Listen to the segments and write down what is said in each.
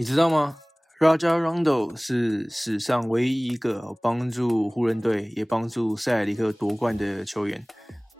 你知道吗？Raja Rondo 是史上唯一一个帮助湖人队也帮助塞尔里克夺冠的球员。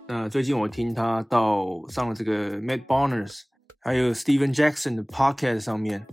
那最近我听他到上了这个 Matt Barnes 还有 Steven Jackson 的 podcast 上面，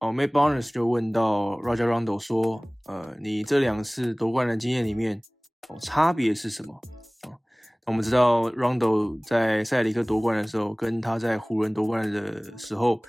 哦，Matt Barnes 就问到 Raja Rondo 说：“呃，你这两次夺冠的经验里面，哦，差别是什么？”啊，我们知道 Rondo 在塞尔里克夺冠的时候，跟他在湖人夺冠的时候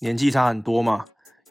年纪差很多嘛。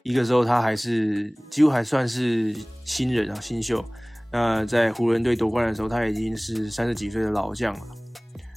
一个时候他还是几乎还算是新人啊，新秀。那在湖人队夺冠的时候，他已经是三十几岁的老将了。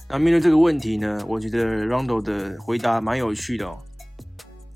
那面对这个问题呢，我觉得 Rondo 的回答蛮有趣的哦。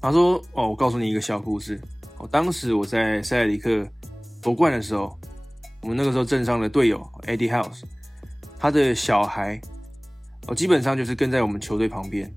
他说：“哦，我告诉你一个小故事。哦，当时我在塞尔里克夺冠的时候，我们那个时候镇上的队友 Eddie House，他的小孩哦，基本上就是跟在我们球队旁边。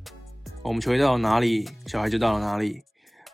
我们球队到了哪里，小孩就到了哪里。”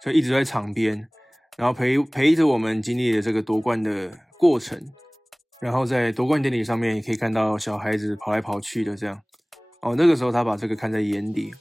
就一直在场边，然后陪陪着我们经历了这个夺冠的过程，然后在夺冠典礼上面也可以看到小孩子跑来跑去的这样。哦，那个时候他把这个看在眼里。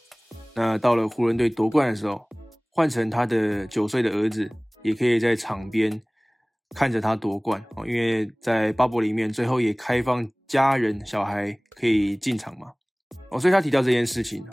那到了湖人队夺冠的时候，换成他的九岁的儿子，也可以在场边看着他夺冠。哦，因为在巴博里面最后也开放家人小孩可以进场嘛。哦，所以他提到这件事情，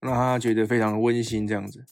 让他觉得非常温馨这样子。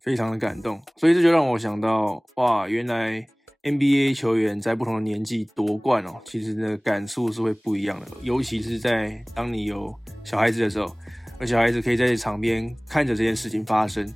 非常的感动，所以这就让我想到，哇，原来 NBA 球员在不同的年纪夺冠哦，其实的感触是会不一样的，尤其是在当你有小孩子的时候，而小孩子可以在场边看着这件事情发生，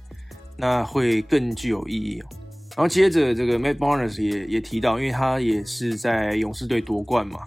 那会更具有意义哦。然后接着这个 Matt Barnes 也也提到，因为他也是在勇士队夺冠嘛，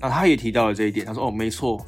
那他也提到了这一点，他说，哦，没错，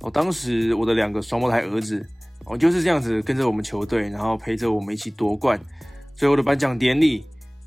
我当时我的两个双胞胎儿子。我就是这样子跟着我们球队，然后陪着我们一起夺冠。最后的颁奖典礼，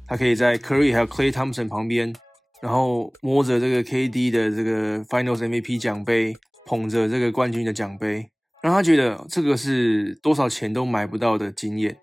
他可以在 Curry 还有 Clay Thompson 旁边，然后摸着这个 KD 的这个 Finals MVP 奖杯，捧着这个冠军的奖杯，让他觉得这个是多少钱都买不到的经验。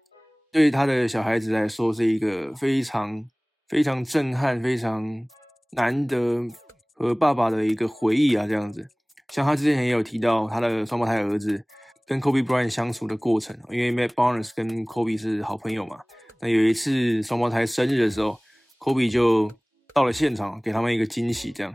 对于他的小孩子来说，是一个非常非常震撼、非常难得和爸爸的一个回忆啊！这样子，像他之前也有提到他的双胞胎儿子。跟 Kobe Bryant 相处的过程，因为 Matt Barnes 跟 Kobe 是好朋友嘛。那有一次双胞胎生日的时候，Kobe 就到了现场，给他们一个惊喜，这样，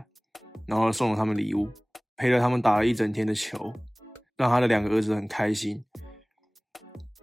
然后送了他们礼物，陪了他们打了一整天的球，让他的两个儿子很开心。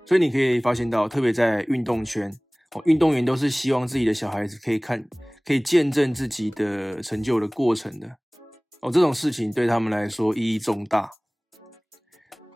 所以你可以发现到，特别在运动圈，哦，运动员都是希望自己的小孩子可以看，可以见证自己的成就的过程的。哦，这种事情对他们来说意义重大。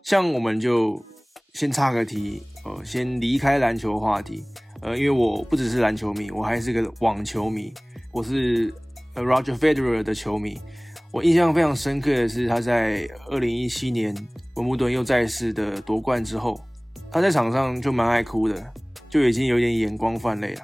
像我们就先插个题，呃，先离开篮球话题，呃，因为我不只是篮球迷，我还是个网球迷，我是 Roger Federer 的球迷。我印象非常深刻的是，他在二零一七年温布顿又再次的夺冠之后，他在场上就蛮爱哭的，就已经有点眼光泛泪了。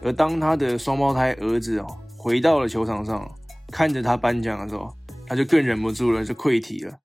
而当他的双胞胎儿子哦回到了球场上，看着他颁奖的时候，他就更忍不住了，就溃体了。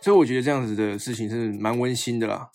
所以我觉得这样子的事情是蛮温馨的啦。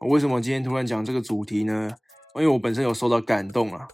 为什么今天突然讲这个主题呢？因为我本身有受到感动啊，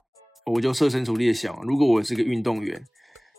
我就设身处地的想，如果我是个运动员，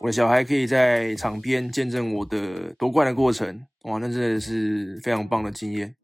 我的小孩可以在场边见证我的夺冠的过程，哇，那真的是非常棒的经验。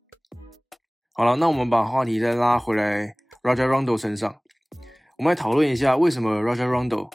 好了，那我们把话题再拉回来，Roger Rondo 身上，我们来讨论一下为什么 Roger Rondo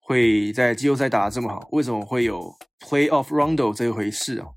会在季后赛打得这么好，为什么会有 Playoff Rondo 这一回事啊？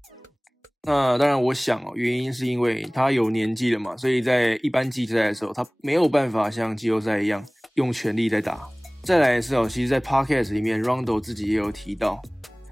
那当然，我想哦，原因是因为他有年纪了嘛，所以在一般季赛的时候，他没有办法像季后赛一样用全力在打。再来是哦，其实，在 Podcast 里面，Rondo 自己也有提到，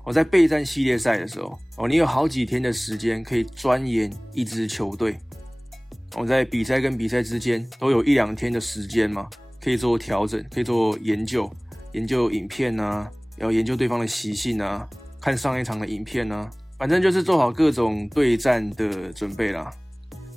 我在备战系列赛的时候，哦，你有好几天的时间可以钻研一支球队。我在比赛跟比赛之间都有一两天的时间嘛，可以做调整，可以做研究，研究影片啊，要研究对方的习性啊，看上一场的影片啊。反正就是做好各种对战的准备啦。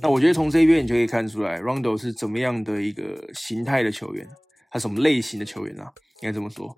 那我觉得从这边你就可以看出来，Rondo 是怎么样的一个形态的球员，他什么类型的球员啊？应该这么说。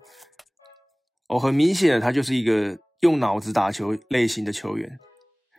哦，很明显的，他就是一个用脑子打球类型的球员。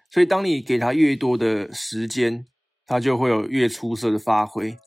所以，当你给他越多的时间，他就会有越出色的发挥。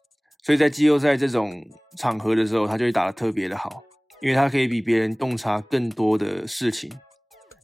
所以在季后赛这种场合的时候，他就会打得特别的好，因为他可以比别人洞察更多的事情。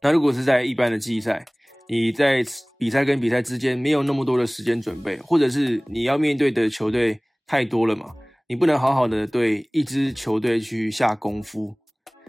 那如果是在一般的季赛，你在比赛跟比赛之间没有那么多的时间准备，或者是你要面对的球队太多了嘛，你不能好好的对一支球队去下功夫，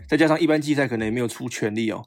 再加上一般季赛可能也没有出全力哦，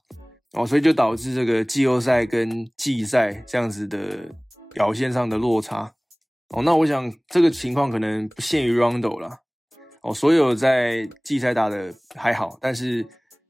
哦，所以就导致这个季后赛跟季赛这样子的表现上的落差。哦，那我想这个情况可能不限于 Rondo 了。哦，所有在季赛打的还好，但是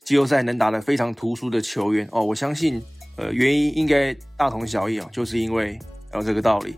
季后赛能打得非常突出的球员，哦，我相信，呃，原因应该大同小异哦，就是因为有这个道理。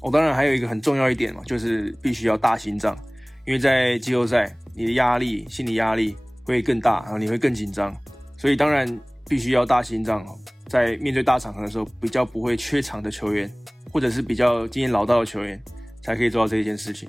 哦，当然还有一个很重要一点嘛，就是必须要大心脏，因为在季后赛，你的压力、心理压力会更大，然后你会更紧张，所以当然必须要大心脏哦，在面对大场合的时候，比较不会缺场的球员。或者是比较经验老道的球员才可以做到这一件事情，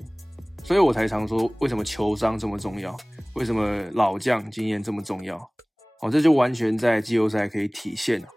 所以我才常说为什么球商这么重要，为什么老将经验这么重要。哦，这就完全在季后赛可以体现了。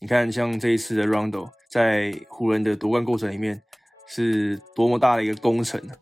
你看，像这一次的 Rondo 在湖人的夺冠过程里面是多么大的一个工程呢？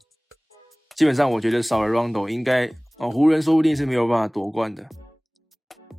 基本上，我觉得少了 Rondo，应该哦，湖人说不定是没有办法夺冠的。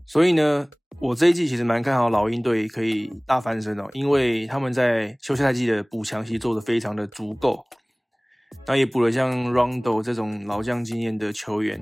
所以呢？我这一季其实蛮看好老鹰队可以大翻身哦，因为他们在休赛季的补强其实做的非常的足够，那也补了像 Rondo 这种老将经验的球员，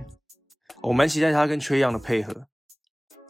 我蛮期待他跟缺氧的配合。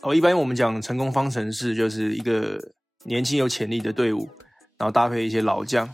哦，一般我们讲成功方程式就是一个年轻有潜力的队伍，然后搭配一些老将，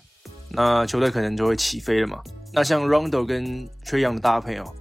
那球队可能就会起飞了嘛。那像 Rondo 跟缺氧的搭配哦。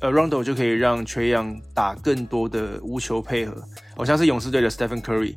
呃，Rondo 就可以让 Trey Young 打更多的无球配合，好像是勇士队的 Stephen Curry。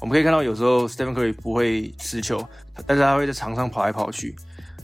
我们可以看到，有时候 Stephen Curry 不会持球，但是他会在场上跑来跑去。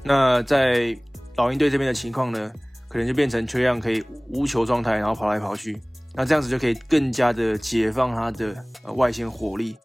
那在老鹰队这边的情况呢，可能就变成缺氧可以无球状态，然后跑来跑去。那这样子就可以更加的解放他的呃外线火力，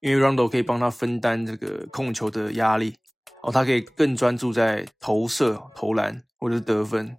因为 Rondo 可以帮他分担这个控球的压力，哦，他可以更专注在投射、投篮或者是得分。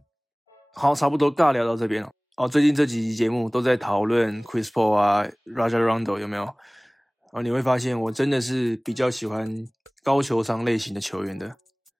好，差不多尬聊到这边了。哦，最近这几集节目都在讨论 Chris Paul 啊，Raja Rondo 有没有？哦，你会发现我真的是比较喜欢高球商类型的球员的。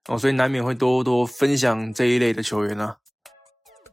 哦，所以难免会多多分享这一类的球员啊。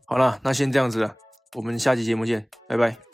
好了，那先这样子了，我们下期节目见，拜拜。